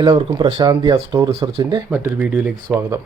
എല്ലാവർക്കും പ്രശാന്തി അസ്ട്രോ റിസർച്ചിന്റെ മറ്റൊരു വീഡിയോയിലേക്ക് സ്വാഗതം.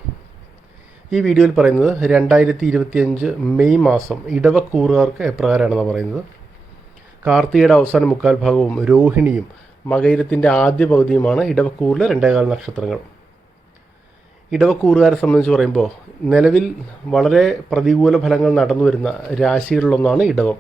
ഈ വീഡിയോയിൽ പറയുന്നത് രണ്ടായിരത്തി ഇരുപത്തിയഞ്ച് മെയ് മാസം ഇടവക്കൂറുകാർക്ക് എപ്രകാരമാണെന്ന് പറയുന്നത്. കാർത്തികയുടെ അവസാന മുക്കാൽ ഭാഗവും രോഹിണിയും മകൈരത്തിന്റെ ആദ്യ പകുതിയുമാണ് ഇടവക്കൂറിലെ രണ്ടേകാല നക്ഷത്രങ്ങൾ. ഇടവക്കൂറുകാരെ സംബന്ധിച്ച് പറയുമ്പോൾ നിലവിൽ വളരെ പ്രതികൂല ഫലങ്ങൾ നടന്നു വരുന്ന രാശികളിലൊന്നാണ് ഇടവം.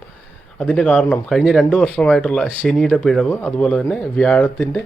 അതിന്റെ കാരണം കഴിഞ്ഞ രണ്ട് വർഷമായിട്ടുള്ള ശനിയുടെ പിഴവ് അതുപോലെ തന്നെ വ്യാഴത്തിന്റെ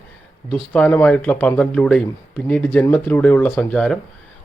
ദുസ്ഥാനമായിട്ടുള്ള പന്ത്രണ്ടിലൂടെയും പിന്നീട് ജന്മത്തിലൂടെയുള്ള സഞ്ചാരം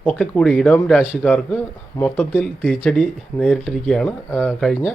ഒക്കെ കൂടി ഇടവം രാശിക്കാർക്ക് മൊത്തത്തിൽ തിരിച്ചടി നേരിട്ടിരിക്കുകയാണ് കഴിഞ്ഞ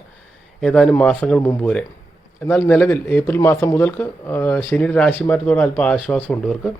ഏതാനും മാസങ്ങൾ മുമ്പ് വരെ. എന്നാൽ നിലവിൽ ഏപ്രിൽ മാസം മുതൽക്ക് ശനിയുടെ രാശിമാറ്റത്തോടെ അല്പം ആശ്വാസമുണ്ട് ഇവർക്ക്.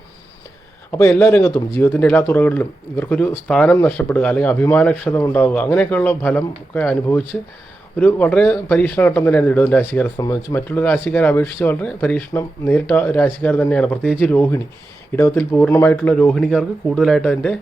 അപ്പോൾ എല്ലാ രംഗത്തും ജീവിതത്തിന്റെ എല്ലാ തുറകളിലും ഇവർക്കൊരു സ്ഥാനം നഷ്ടപ്പെടുക അല്ലെങ്കിൽ അഭിമാനക്ഷതം ഉണ്ടാവുക അങ്ങനെയൊക്കെയുള്ള ഫലം ഒക്കെ അനുഭവിച്ച് ഒരു വളരെ പരീക്ഷണഘട്ടം തന്നെയാണ് ഇടവൻ രാശിക്കാരെ സംബന്ധിച്ച്. മറ്റുള്ള രാശിക്കാരെ അപേക്ഷിച്ച് വളരെ പരീക്ഷണം നേരിട്ട രാശിക്കാർ തന്നെയാണ്. പ്രത്യേകിച്ച് രോഹിണി. ഇടവത്തിൽ പൂർണമായിട്ടുള്ള രോഹിണിക്കാർക്ക് കൂടുതലായിട്ട് അതിന്റെ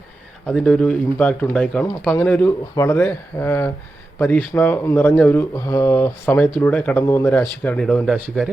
അതിന്റെ ഒരു ഇമ്പാക്റ്റ് ഉണ്ടായി കാണും. അപ്പോൾ അങ്ങനെ ഒരു വളരെ പരീക്ഷണ നിറഞ്ഞ ഒരു സമയത്തിലൂടെ കടന്നു വന്ന രാശിക്കാരാണ് ഇടവൻ രാശിക്കാർ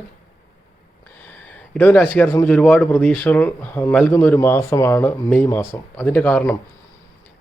ഇടവൻ രാശിക്കാരെ സംബന്ധിച്ച് ഒരുപാട് പ്രതീക്ഷകൾ നൽകുന്ന ഒരു മാസമാണ് മെയ് മാസം. അതിന്റെ കാരണം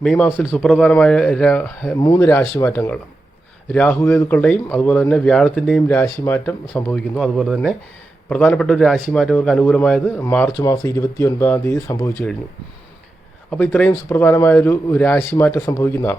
മെയ് മാസത്തിൽ സുപ്രധാനമായ മൂന്ന് രാശിമാറ്റങ്ങൾ. രാഹുകേതുക്കളുടെയും അതുപോലെ തന്നെ വ്യാഴത്തിന്റെയും രാശിമാറ്റം സംഭവിക്കുന്നു. അതുപോലെ തന്നെ പ്രധാനപ്പെട്ട ഒരു രാശിമാറ്റം അവർക്ക് അനുകൂലമായത് മാർച്ച് മാസം ഇരുപത്തി ഒൻപതാം തീയതി സംഭവിച്ചു കഴിഞ്ഞു. അപ്പോൾ ഇത്രയും സുപ്രധാനമായൊരു രാശിമാറ്റം സംഭവിക്കുന്ന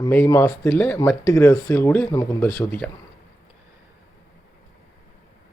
മെയ് മാസത്തിലെ മറ്റ് ഗ്രഹസ്ഥികൾ കൂടി നമുക്കൊന്ന് പരിശോധിക്കാം.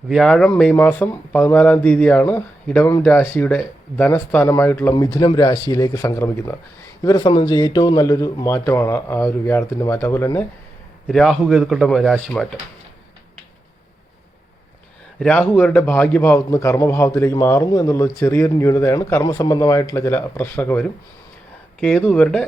വ്യാഴം മെയ് മാസം പതിനാലാം തീയതിയാണ് ഇടവം രാശിയുടെ ധനസ്ഥാനമായിട്ടുള്ള മിഥുനം രാശിയിലേക്ക് സംക്രമിക്കുന്നത്. ഇവരെ സംബന്ധിച്ച് ഏറ്റവും നല്ലൊരു മാറ്റമാണ് ആ ഒരു വ്യാഴത്തിന്റെ മാറ്റം. അതുപോലെ തന്നെ രാഹുകേതുക്കളുടെ രാശി മാറ്റം രാഹു ഇവരുടെ ഭാഗ്യഭാവത്തിൽ നിന്ന് കർമ്മഭാവത്തിലേക്ക് മാറുന്നു എന്നുള്ളത് ചെറിയൊരു ന്യൂനതയാണ്. കർമ്മസംബന്ധമായിട്ടുള്ള ചില പ്രശ്നമൊക്കെ വരും. കേതു ഇവരുടെ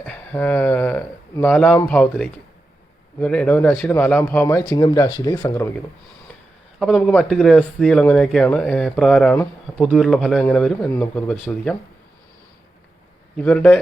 നാലാം ഭാവത്തിലേക്ക് ഇവരുടെ ഇടവൻ രാശിയുടെ നാലാം ഭാവമായ ചിങ്ങം രാശിയിലേക്ക് സംക്രമിക്കുന്നു. അപ്പോൾ നമുക്ക് മറ്റ് ഗ്രഹസ്ഥിതികൾ എങ്ങനെയൊക്കെയാണ് എപ്രകാരമാണ് പ്രകാരമാണ് പൊതുവിലുള്ള ഫലം എങ്ങനെ വരും എന്ന് നമുക്കൊന്ന് പരിശോധിക്കാം. ഇവരുടെ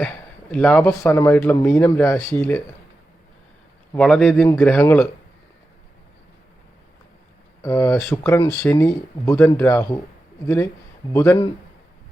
ലാഭസ്ഥാനമായിട്ടുള്ള മീനം രാശിയിൽ വളരെയധികം ഗ്രഹങ്ങൾ ശുക്രൻ ശനി ബുധൻ രാഹു. ഇതിൽ ബുധൻ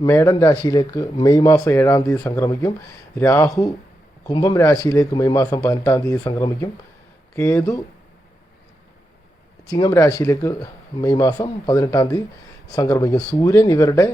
മേടൻ രാശിയിലേക്ക് മെയ് മാസം ഏഴാം തീയതി സംക്രമിക്കും. രാഹു കുംഭം രാശിയിലേക്ക് മെയ് മാസം പതിനെട്ടാം തീയതി സംക്രമിക്കും. കേതു ചിങ്ങം രാശിയിലേക്ക് മെയ് മാസം പതിനെട്ടാം തീയതി സംക്രമിക്കും. സൂര്യൻ ഇവരുടെ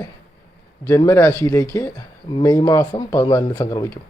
ജന്മരാശിയിലേക്ക് മെയ് മാസം പതിനാലിന് സംക്രമിക്കും.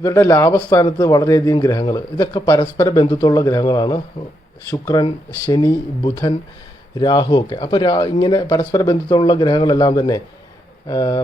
ഇവരുടെ ലാഭസ്ഥാനത്ത് വളരെയധികം ഗ്രഹങ്ങൾ ഇതൊക്കെ പരസ്പര ബന്ധുത്വമുള്ള ഗ്രഹങ്ങളാണ്. ശുക്രൻ ശനി ബുധൻ രാഹു ഒക്കെ. അപ്പോൾ രാ ഇങ്ങനെ പരസ്പര ബന്ധുത്വമുള്ള ഗ്രഹങ്ങളെല്ലാം തന്നെ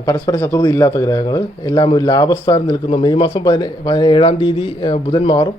പരസ്പര ശത്രുത ഇല്ലാത്ത ഗ്രഹങ്ങൾ എല്ലാം ഒരു ലാഭസ്ഥാനം നിൽക്കുന്ന. മെയ് മാസം പതിനേ പതിനേഴാം തീയതി ബുധൻ മാറും.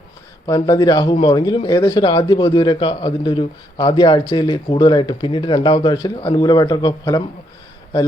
പതിനെട്ടാം തീയതി രാഹു മാറുമെങ്കിലും ഏകദേശം ഒരു ആദ്യ പകുതി വരെയൊക്കെ അതിന്റെ ഒരു ആദ്യ ആഴ്ചയിൽ കൂടുതലായിട്ടും പിന്നീട് രണ്ടാമത്തെ ആഴ്ചയിൽ അനുകൂലമായിട്ടൊക്കെ ഫലം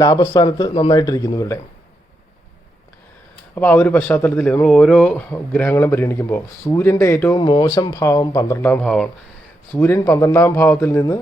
ലാഭസ്ഥാനത്ത് നന്നായിട്ടിരിക്കുന്നു ഇവരുടെ. അപ്പോൾ ആ ഒരു പശ്ചാത്തലത്തിൽ നമ്മൾ ഓരോ ഗ്രഹങ്ങളും പരിഗണിക്കുമ്പോൾ സൂര്യന്റെ ഏറ്റവും മോശം ഭാവം പന്ത്രണ്ടാം ഭാവമാണ്. സൂര്യൻ പന്ത്രണ്ടാം ഭാവത്തിൽ നിന്ന്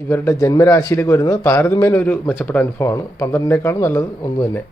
ഇവരുടെ ജന്മരാശിയിലേക്ക് വരുന്നത് താരതമ്യേന ഒരു മെച്ചപ്പെട്ട അനുഭവമാണ്. പന്ത്രണ്ടിനേക്കാളും നല്ലത് ഒന്ന് തന്നെ.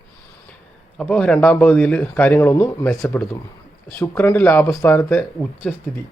അപ്പോൾ രണ്ടാം പകുതിയിൽ കാര്യങ്ങളൊന്നും മെച്ചപ്പെടുത്തും. ശുക്രന്റെ ലാഭസ്ഥാനത്തെ ഉച്ചസ്ഥിതി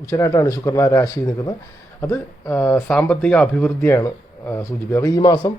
ഉച്ചനായിട്ടാണ് ശുക്രൻ ആ രാശിയിൽ നിൽക്കുന്നത്. അത് സാമ്പത്തിക അഭിവൃദ്ധിയാണ് സൂചിപ്പിക്കുക അപ്പോൾ ഈ മാസം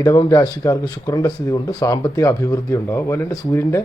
ഇടവം രാശിക്കാർക്ക് ശുക്രന്റെ സ്ഥിതി കൊണ്ട് സാമ്പത്തിക അഭിവൃദ്ധി ഉണ്ടാവും അതുപോലെ തന്നെ സൂര്യന്റെ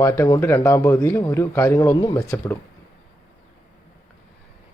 മാറ്റം കൊണ്ട് രണ്ടാം പകുതിയിൽ ഒരു കാര്യങ്ങളൊന്നും മെച്ചപ്പെടും.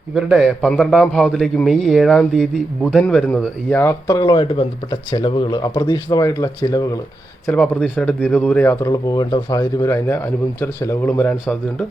ഇവരുടെ പന്ത്രണ്ടാം ഭാവത്തിലേക്ക് മെയ് ഏഴാം തീയതി ബുധൻ വരുന്നത് യാത്രകളുമായിട്ട് ബന്ധപ്പെട്ട ചിലവുകൾ അപ്രതീക്ഷിതമായിട്ടുള്ള ചിലവുകൾ. ചിലപ്പോൾ അപ്രതീക്ഷിതമായിട്ട് ദീർഘദൂര യാത്രകൾ പോകേണ്ട സാഹചര്യം വരും. അതിനെ അനുബന്ധിച്ച ചിലവുകളും വരാൻ സാധ്യതയുണ്ട്.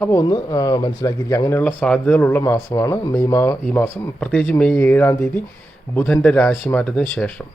അപ്പോൾ ഒന്ന് മനസ്സിലാക്കിയിരിക്കുക. അങ്ങനെയുള്ള സാധ്യതകളുള്ള മാസമാണ് മെയ് മാ ഈ മാസം. പ്രത്യേകിച്ച് മെയ് ഏഴാം തീയതി ബുധന്റെ രാശിമാറ്റത്തിന് ശേഷം.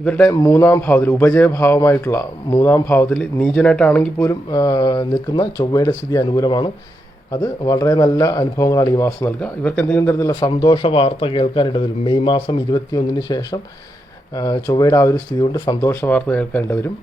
ഇവരുടെ മൂന്നാം ഭാവത്തിൽ ഉപജയഭാവമായിട്ടുള്ള മൂന്നാം ഭാവത്തിൽ നീചനായിട്ടാണെങ്കിൽ പോലും നിൽക്കുന്ന ചൊവ്വയുടെ സ്ഥിതി അനുകൂലമാണ്. അത് വളരെ നല്ല അനുഭവങ്ങളാണ് ഈ മാസം നൽകുക. ഇവർക്ക് എന്തെങ്കിലും തരത്തിലുള്ള സന്തോഷ വാർത്ത കേൾക്കാനിട വരും മെയ് മാസം ഇരുപത്തിയൊന്നിന് ശേഷം ചൊവ്വയുടെ ആ ഒരു സ്ഥിതി കൊണ്ട് സന്തോഷ വാർത്ത കേൾക്കാനിട വരും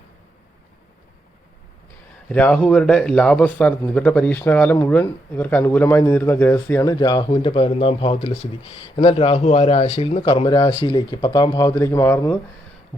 രാഹു ഇവരുടെ ലാഭസ്ഥാനത്ത് ഇവരുടെ പരീക്ഷണകാലം മുഴുവൻ ഇവർക്ക് അനുകൂലമായി നിന്നിരുന്ന ഗ്രഹസ്ഥിയാണ് രാഹുവിന്റെ പതിനൊന്നാം ഭാവത്തിലെ സ്ഥിതി. എന്നാൽ രാഹു ആ രാശിയിൽ നിന്ന് കർമ്മരാശിയിലേക്ക് പത്താം ഭാവത്തിലേക്ക് മാറുന്നത്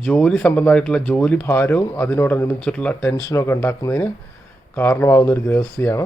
ജോലി സംബന്ധമായിട്ടുള്ള ജോലി ഭാരവും അതിനോടനുബന്ധിച്ചിട്ടുള്ള ടെൻഷനൊക്കെ ഉണ്ടാക്കുന്നതിന് കാരണമാകുന്ന ഒരു ഗ്രഹസ്ഥിയാണ്.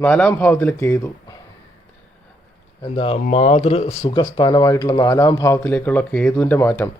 നാലാം ഭാവത്തിലെ കേതു എന്താ മാതൃ സുഖസ്ഥാനമായിട്ടുള്ള നാലാം ഭാവത്തിലേക്കുള്ള കേതുവിന്റെ മാറ്റം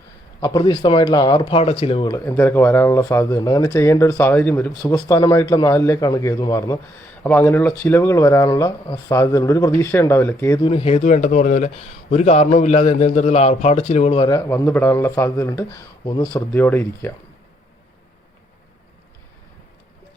അപ്രതീക്ഷിതമായിട്ടുള്ള ആർഭാട ചിലവുകൾ എന്തെങ്കിലുമൊക്കെ വരാനുള്ള സാധ്യതയുണ്ട്. അങ്ങനെ ചെയ്യേണ്ട ഒരു സാഹചര്യം വരും. സുഖസ്ഥാനമായിട്ടുള്ള നാലിലേക്കാണ് കേതു മാറുന്നത്. അപ്പോൾ അങ്ങനെയുള്ള ചിലവുകൾ വരാനുള്ള സാധ്യതയുണ്ട് ഒരു പ്രതീക്ഷ ഉണ്ടാവില്ല. കേതുവിന് ഹേതു വേണ്ടെന്ന് പറഞ്ഞ പോലെ ഒരു കാരണവുമില്ലാതെ എന്തെങ്കിലും തരത്തിൽ ആർഭാട ചിലവുകൾ വരെ വന്നുപെടാനുള്ള സാധ്യതയുണ്ട് ഒന്ന് ശ്രദ്ധയോടെ ഇരിക്കുക.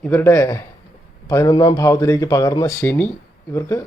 ഇവരുടെ പതിനൊന്നാം ഭാവത്തിലേക്ക് പകർന്ന ശനി ഇവർക്ക്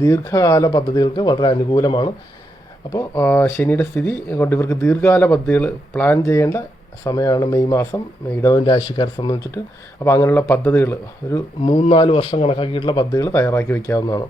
ദീർഘകാല പദ്ധതികൾക്ക് വളരെ അനുകൂലമാണ്. അപ്പോൾ ശനിയുടെ സ്ഥിതി കൊണ്ട് ഇവർക്ക് ദീർഘകാല പദ്ധതികൾ പ്ലാൻ ചെയ്യേണ്ട സമയമാണ് മെയ് മാസം. ഇടവൻ രാശിക്കാരെ സംബന്ധിച്ചിട്ട് അപ്പോൾ അങ്ങനെയുള്ള പദ്ധതികൾ ഒരു മൂന്നാൽ വർഷം കണക്കാക്കിയിട്ടുള്ള പദ്ധതികൾ തയ്യാറാക്കി വയ്ക്കാവുന്നതാണ്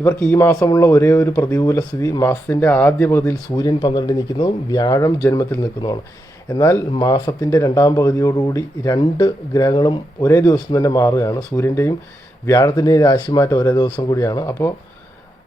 ഇവർക്ക് ഈ മാസമുള്ള ഒരേ ഒരു പ്രതികൂല സ്ഥിതി മാസത്തിന്റെ ആദ്യ പകുതിയിൽ സൂര്യൻ പന്ത്രണ്ടിൽ നിൽക്കുന്നതും വ്യാഴം ജന്മത്തിൽ നിൽക്കുന്നതുമാണ്. എന്നാൽ മാസത്തിന്റെ രണ്ടാം പകുതിയോടുകൂടി രണ്ട് ഗ്രഹങ്ങളും ഒരേ ദിവസം തന്നെ മാറുകയാണ്. സൂര്യന്റെയും വ്യാഴത്തിന്റെയും രാശിമാറ്റം ഒരേ ദിവസം കൂടിയാണ്. അപ്പോൾ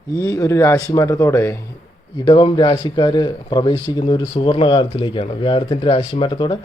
ഈ ഒരു രാശിമാറ്റത്തോടെ ഇടവം രാശിക്കാർ പ്രവേശിക്കുന്ന ഒരു സുവർണകാലത്തിലേക്കാണ്. വ്യാഴത്തിന്റെ രാശിമാറ്റത്തോടെ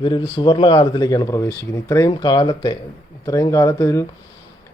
ഇവരൊരു സുവർണകാലത്തിലേക്കാണ് പ്രവേശിക്കുന്നത്. ഇത്രയും കാലത്തെ ഇത്രയും കാലത്തെ ഒരു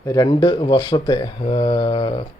രണ്ട് വർഷത്തെ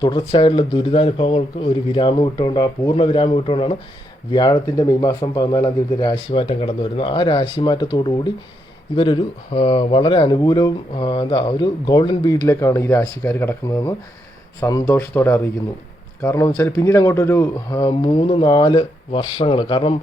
തുടർച്ചയായിട്ടുള്ള ദുരിതാനുഭവങ്ങൾക്ക് ഒരു വിരാമം ഇട്ടുകൊണ്ടാണ് പൂർണ വിരാമം ഇട്ടുകൊണ്ടാണ് വ്യാഴത്തിന്റെ മെയ് മാസം പതിനാലാം തീയതി രാശിമാറ്റം കടന്നു വരുന്നത്. ആ രാശിമാറ്റത്തോടുകൂടി ഇവരൊരു വളരെ അനുകൂലവും എന്താ ഒരു ഗോൾഡൻ ബീഡിലേക്കാണ് ഈ രാശിക്കാർ കിടക്കുന്നതെന്ന് സന്തോഷത്തോടെ അറിയിക്കുന്നു. കാരണം വെച്ചാൽ പിന്നീട് അങ്ങോട്ടൊരു മൂന്ന് നാല് വർഷങ്ങൾ കാരണം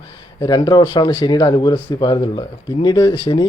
രണ്ടര വർഷമാണ് ശനിയുടെ അനുകൂല സ്ഥിതി പകരുന്നുള്ളത് പിന്നീട് ശനി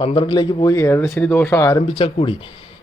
പന്ത്രണ്ടിലേക്ക് പോയി ഏഴര ശനി ദോഷം ആരംഭിച്ചാൽ കൂടി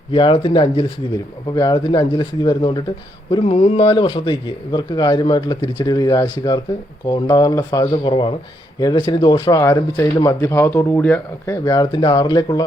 വ്യാഴത്തിന്റെ അഞ്ചല സ്ഥിതി വരും. അപ്പോൾ വ്യാഴത്തിന്റെ അഞ്ചല സ്ഥിതി വരുന്നതുകൊണ്ടിട്ട് ഒരു മൂന്നാൽ വർഷത്തേക്ക് ഇവർക്ക് കാര്യമായിട്ടുള്ള തിരിച്ചടികൾ ഈ രാശിക്കാർക്ക് ഉണ്ടാകാനുള്ള സാധ്യത കുറവാണ്. ഏഴര ശനി ദോഷം ആരംഭിച്ച അതിന്റെ മധ്യഭാഗത്തോടു കൂടിയ ഒക്കെ വ്യാഴത്തിന്റെ ആറിലേക്കുള്ള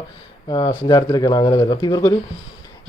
സഞ്ചാരത്തിലേക്കാണ് അങ്ങനെ വരുന്നത്. അപ്പോൾ ഇവർക്കൊരു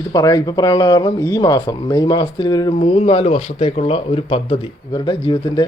ഇത് പറയാം ഇപ്പോൾ പറയാനുള്ള കാരണം ഈ മാസം മെയ് മാസത്തിൽ ഇവരൊരു മൂന്ന് നാല് വർഷത്തേക്കുള്ള ഒരു പദ്ധതി ഇവരുടെ ജീവിതത്തിന്റെ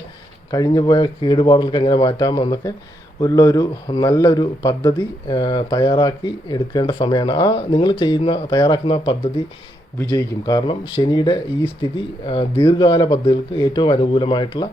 കഴിഞ്ഞു പോയ കേടുപാടുകൾക്ക് എങ്ങനെ മാറ്റാം എന്നൊക്കെ ഉള്ള ഒരു നല്ലൊരു പദ്ധതി തയ്യാറാക്കി എടുക്കേണ്ട സമയമാണ്. ആ നിങ്ങൾ ചെയ്യുന്ന തയ്യാറാക്കുന്ന പദ്ധതി വിജയിക്കും. കാരണം ശനിയുടെ ഈ സ്ഥിതി ദീർഘകാല പദ്ധതികൾക്ക് ഏറ്റവും അനുകൂലമായിട്ടുള്ള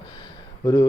ഒരു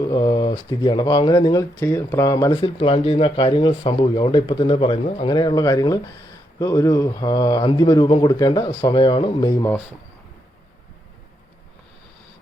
സ്ഥിതിയാണ്. അപ്പോൾ അങ്ങനെ നിങ്ങൾ ചെയ്യ മനസ്സിൽ പ്ലാൻ ചെയ്യുന്ന കാര്യങ്ങൾ സംഭവിക്കും. അതുകൊണ്ട് ഇപ്പോൾ തന്നെ പറയുന്നത്. അങ്ങനെയുള്ള കാര്യങ്ങൾ ഒരു അന്തിമ രൂപം കൊടുക്കേണ്ട സമയമാണ് മെയ് മാസം.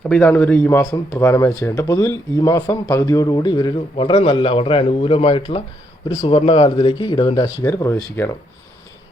അപ്പോൾ ഇതാണ് ഇവർ ഈ മാസം പ്രധാനമായി ചെയ്യേണ്ടത്. പൊതുവിൽ ഈ മാസം പകുതിയോടുകൂടി ഇവരൊരു വളരെ നല്ല വളരെ അനുകൂലമായിട്ടുള്ള ഒരു സുവർണകാലത്തിലേക്ക് ഇടവൻ രാശിക്കാർ പ്രവേശിക്കണം.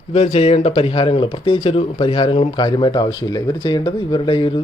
ഇവർ ചെയ്യേണ്ട പരിഹാരങ്ങൾ പ്രത്യേകിച്ചൊരു പരിഹാരങ്ങളും കാര്യമായിട്ട് ആവശ്യമില്ല. ഇവർ ചെയ്യേണ്ടത് ഇവരുടെ ഈ ഒരു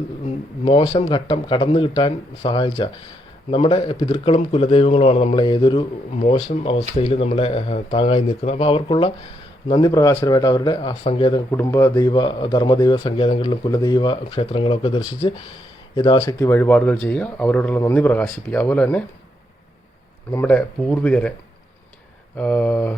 മോശം ഘട്ടം കടന്നു കിട്ടാൻ സഹായിച്ച നമ്മുടെ പിതൃക്കളും കുലദൈവങ്ങളുമാണ് നമ്മളെ ഏതൊരു മോശം അവസ്ഥയിൽ നമ്മളെ താങ്ങായി നിൽക്കുന്നത്. അപ്പോൾ അവർക്കുള്ള നന്ദി പ്രകാശനമായിട്ട് അവരുടെ ആ സങ്കേതം കുടുംബ ദൈവ ധർമ്മദൈവ സങ്കേതങ്ങളിലും കുലദൈവ ക്ഷേത്രങ്ങളൊക്കെ ദർശിച്ച് യഥാശക്തി വഴിപാടുകൾ ചെയ്യുക അവരോടുള്ള നന്ദി പ്രകാശിപ്പിക്കുക. അതുപോലെ തന്നെ നമ്മുടെ പൂർവികരെ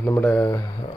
നമ്മുടെ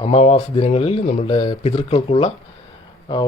അമാവാസ ദിനങ്ങളിൽ നമ്മുടെ പിതൃക്കൾക്കുള്ള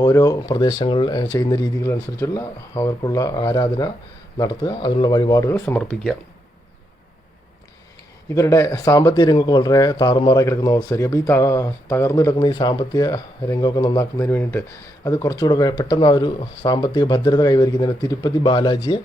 ഓരോ പ്രദേശങ്ങൾ ചെയ്യുന്ന രീതികളനുസരിച്ചുള്ള അവർക്കുള്ള ആരാധന നടത്തുക അതിനുള്ള വഴിപാടുകൾ സമർപ്പിക്കുക. ഇവരുടെ സാമ്പത്തിക രംഗമൊക്കെ വളരെ താറുമാറായി കിടക്കുന്ന അവസ്ഥയായിരിക്കും അപ്പോൾ ഈ തകർന്നു കിടക്കുന്ന ഈ സാമ്പത്തിക രംഗമൊക്കെ നന്നാക്കുന്നതിന് വേണ്ടിയിട്ട് അത് കുറച്ചുകൂടെ പെട്ടെന്ന് ആ ഒരു സാമ്പത്തിക ഭദ്രത കൈവരിക്കുന്നതിന് തിരുപ്പതി ബാലാജിയെ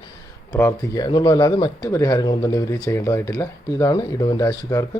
പ്രാർത്ഥിക്കുക എന്നുള്ളതല്ലാതെ മറ്റ് പരിഹാരങ്ങളൊന്നും തന്നെ ഇവർ ചെയ്യേണ്ടതായിട്ടില്ല. അപ്പോൾ ഇതാണ് ഇടവൻ രാശിക്കാർക്ക്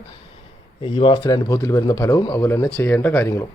ഈ മാസത്തിലെ അനുഭവത്തിൽ വരുന്ന ഫലവും അതുപോലെ തന്നെ ചെയ്യേണ്ട കാര്യങ്ങളും.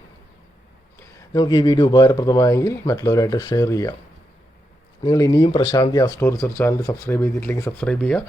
നിങ്ങൾക്ക് ഈ വീഡിയോ ഉപകാരപ്രദമായെങ്കിൽ മറ്റുള്ളവരായിട്ട് ഷെയർ ചെയ്യാം നിങ്ങൾ ഇനിയും Prasanthi astro research channel subscribe ചെയ്തിട്ടില്ലെങ്കിൽ സബ്സ്ക്രൈബ് ചെയ്യുക.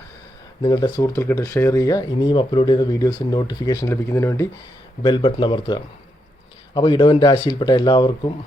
നിങ്ങളുടെ സുഹൃത്തുക്കൾക്ക് ഷെയർ ചെയ്യുക. ഇനിയും അപ്ലോഡ് ചെയ്യുന്ന വീഡിയോസിന് നോട്ടിഫിക്കേഷൻ ലഭിക്കുന്നതിന് വേണ്ടി ബെൽ ബട്ടൺ അമർത്തുക. അപ്പോൾ ഇടവൻ രാശിയിൽപ്പെട്ട എല്ലാവർക്കും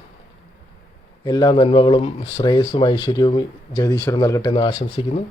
എല്ലാ നന്മകളും ശ്രേയസ്സും ഐശ്വര്യവും ജഗദീശ്വരൻ നൽകട്ടെ എന്ന് ആശംസിക്കുന്നു.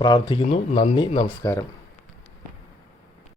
പ്രാർത്ഥിക്കുന്നു. നന്ദി. നമസ്കാരം.